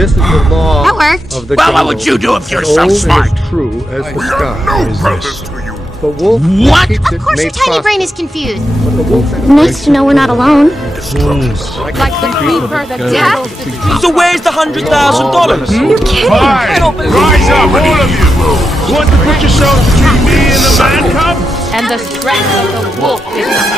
This is the law That worked. of the Well, what would you do if you're so smart? And as true as the We are sky. no brothers to you. The wolf What? Of course your tiny prosper, brain is confused. but the wolf that Nice to know we're not alone. Like the creeper that devils the tree. So where's the hundred thousand dollars? Fine. Rise up, all of you. Want to put yourselves between me and the man cub? And the strength of the wolf is the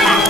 pack.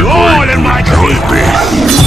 You're all in my teeth.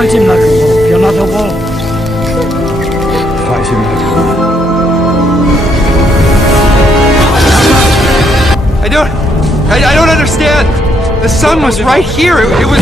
Fight him like a wolf. You're not a wolf. Fight him like a wolf. I don't. I, I don't understand. The sun was right here. It, it was.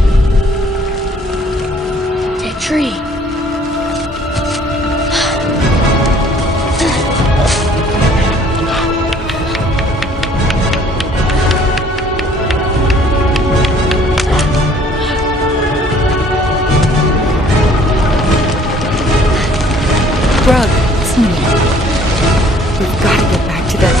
We've got to get back to that.